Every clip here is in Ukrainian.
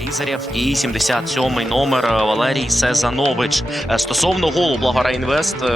Лізарєв і 77-й номер е, Валерій Сезанович. Е, Стосовно голу Благора Інвест, е,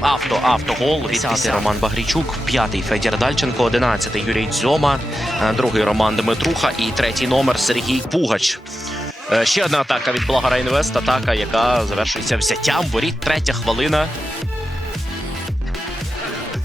авто, автогол. 10-й Роман Багрійчук, 5-й Федір Дальченко, 11-й Юрій Дзьома, другий Роман Дмитруха і третій номер Сергій Пугач. Ще одна атака від Благора Інвест, атака, яка завершується взяттям воріт. Третя хвилина.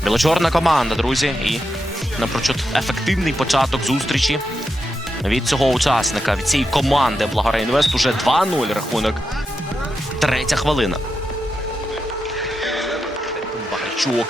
Білочорна команда, друзі, і напрочуд ефективний початок зустрічі від цього учасника, від цієї команди Благора Інвест уже 2-0 рахунок. Третя хвилина. Багричук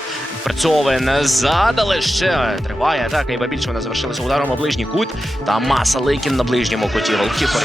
відпрацьовує назад, але ще триває атака, і більше вона завершилася ударом у ближній кут. Та маса Лейкін на ближньому куті. Голкіпер.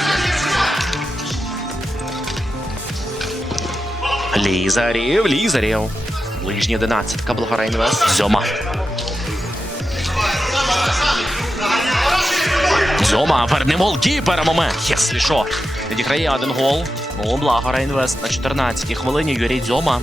Лізарів, Лізарів. Ближній одинадцятка Благора Інвест. Зьома. Зьома, верним голкіпер момент. Якщо що. Відіграє один гол. Ну, Благора Інвест на 14-й хвилині. Юрій Дзьома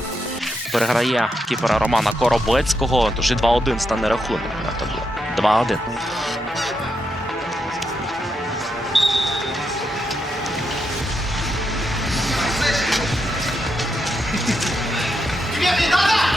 переграє кіпера Романа Коробецького. Тож і 2-1 стане рахунок на табло. 2-1.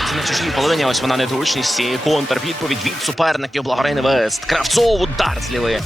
Це на чужій половині. Ось вона неточність. І контрвідповідь від суперників Благора Інвест. Кравцов удар з лівої.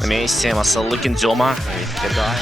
На місці Масаликін Дзьома відкидає.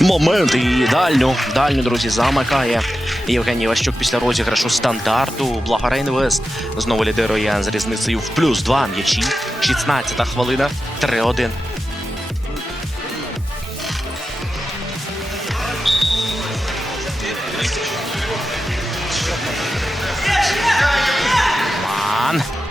Момент і дальню, дальню, друзі, замикає Євгеній Ващук після розіграшу стандарту. Благора Інвест знову лідирує з різницею в плюс 2 м'ячі. 16-та хвилина, 3-1.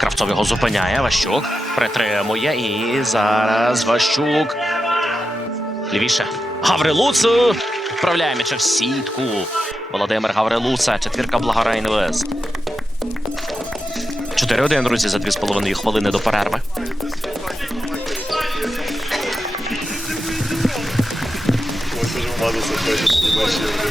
Кравцов його зупиняє. Ващук притримує. І зараз Ващук. Лівіше. Гаврилуц вправляє м'яча в сітку. Володимир Гаврилуца. Четвірка Благора Інвест. 4-1, друзі, за 2,5 хвилини до перерви.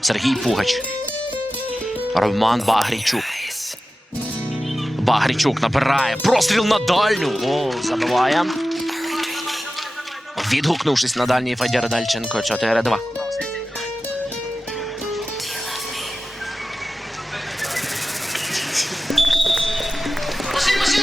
Сергій Пугач. Роман Багрійчук. Багрійчук набирає. Простріл на дальню. Гол забиває. Відгукнувшись на дальній Федір Дальченко 4-2.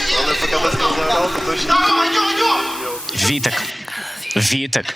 Главное, пока нас не заграл, то точно Вітик. Вітик.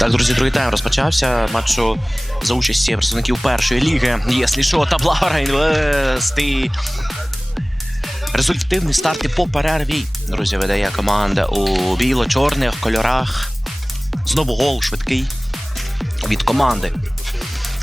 Так, друзі, другий тайм розпочався. Матчу за участі представників першої ліги. Єслі що, та Благора Інвест. І Результативний старт і по перерві. Друзі, видає команда у біло-чорних кольорах. Знову гол швидкий від команди.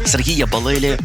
Сергія Балилі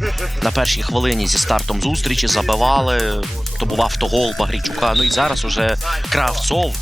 на першій хвилині зі стартом зустрічі забивали. То був автогол Багрійчука. Ну і зараз уже Кравцов.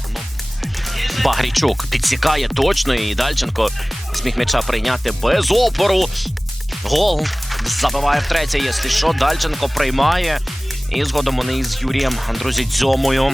Багрійчук підсікає точно і Дальченко зміг м'яча прийняти без опору. Гол забиває втретє, якщо що. Дальченко приймає. І згодом вони із Юрієм друзі Дзьомою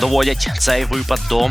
доводять цей випад до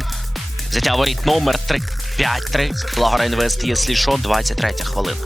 взяття воріт номер 3. 5-3. Благора Інвест, якщо що, 23 хвилина.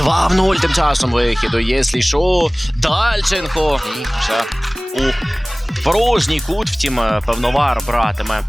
Два в нуль тим часом вихіду. Якщо що, Дальченко. І вже у порожній кут, втім, е, певно, вар братиме.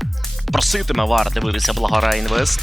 Проситиме вар дивитися Благора Інвест.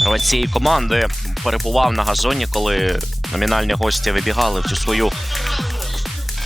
Гравець цієї команди перебував на газоні, коли номінальні гості вибігали в цю свою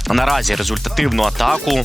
наразі результативну атаку.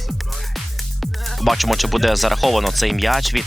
Бачимо, чи буде зараховано цей м'яч від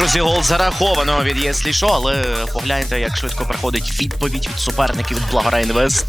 друзі, гол зараховано від єслі що, але погляньте, як швидко приходить відповідь від суперників від Благора Інвест.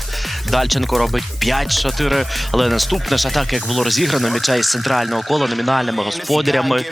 Дальченко робить 5-4. Але наступна ж атака, як було розіграно, м'яча із центрального кола номінальними господарями.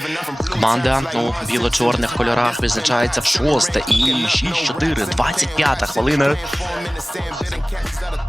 Команда у біло-чорних кольорах відзначається в шосте і 6-4, 25-та хвилина.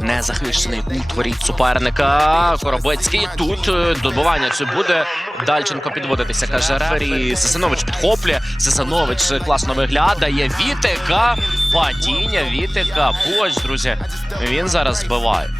Незахищений утворіть суперника. Коробецький тут е, добивання чи буде. Дальченко підводитися, каже рефері. Сесанович підхоплює. Сесанович класно виглядає. Вітика. Падіння Вітика. Поч, друзі. Він зараз збиває.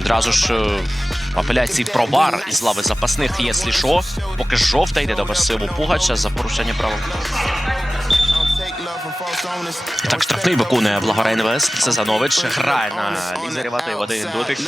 Одразу ж е, апеляції про бар із лави запасних, якщо що. Поки жовта йде до пасиву Пугача за порушення правил. І так, штрафний виконує Благора Інвест. Сезанович грає на лізері води дотик.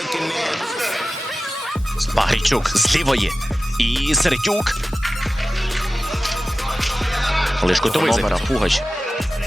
Багрічук з лівої. І Середюк. Лиш готовий номера. Пугач.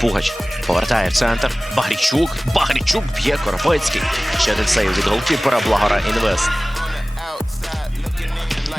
Пугач повертає в центр. Багрічук. Багрічук б'є Коропецький. Ще один сейв від голкіпера Благора Інвест.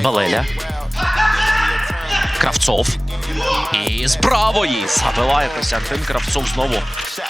Балеля. Кравцов. І з правої забиває Костянтин Кравцов знову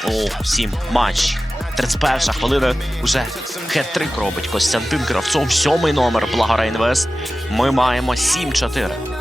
у сім матч. 31 хвилина уже хет-трик робить Костянтин Кравцов. Сьомий номер Благора Інвест. Ми маємо 7-4.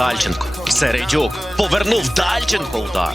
Дальченко. Середюк. Повернув Дальченко удар.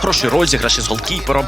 Хороший розіграш із голкіпером.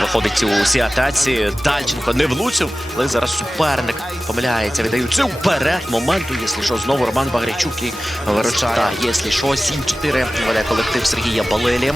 Виходить у цій атаці. Дальченко не влучив, але зараз суперник помиляється. Віддаються вперед. Моменту, якщо що, знову Роман Багрячук і виручає. Якщо що, 7-4 веде колектив Сергія Балелі.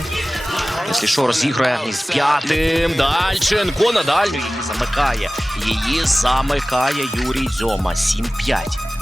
Якщо що, розігрує із п'ятим. Дальченко на дальню її замикає. Її замикає Юрій Дзьома. 7-5.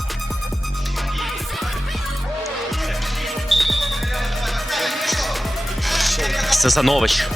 Сезанович.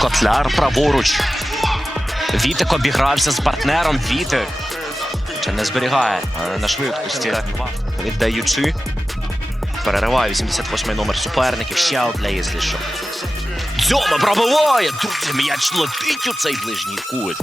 Котляр праворуч. Вітик обігрався з партнером. Вітик. Чи не зберігає на швидкості. Віддаючи. Перериває 88 номер суперників. Ще одне єзлі що. Дзьома пробиває! Друзі, м'яч летить у цей ближній кут.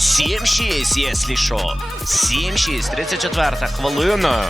7-6, якщо що. 7-6, 34 хвилина.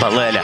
Балеля.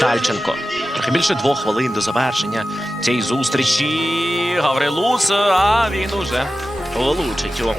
Дальченко. Трохи більше двох хвилин до завершення цієї зустрічі. Гаврилус, а він уже влучить у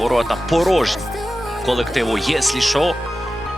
ворота порожні колективу «Єслі що».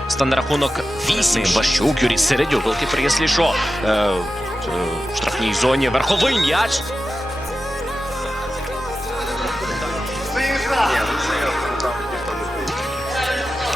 Стане рахунок 8. Бащук, Юрій Середюк, голкіпер «Єслі що». Е, в штрафній зоні верховий м'яч.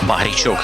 Багрічук.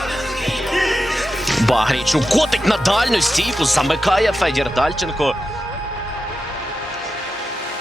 Багрічук котить на дальню стійку, замикає Федір Дальченко.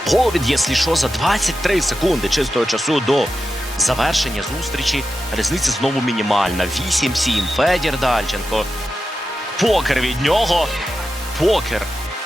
Гол від «Єслі що» за 23 секунди чистого часу до завершення зустрічі. Різниця знову мінімальна. 8-7. Федір Дальченко. Покер від нього. Покер.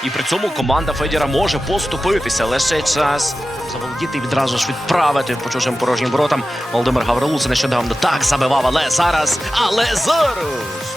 І при цьому команда Федіра може поступитися. Лише час заволодіти і відразу ж відправити по чужим порожнім воротам. Володимир Гаврилуц нещодавно так забивав, але зараз. Але зараз!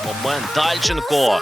Момент Дальченко.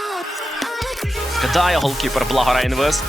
Кидає голкіпер Благора Інвест.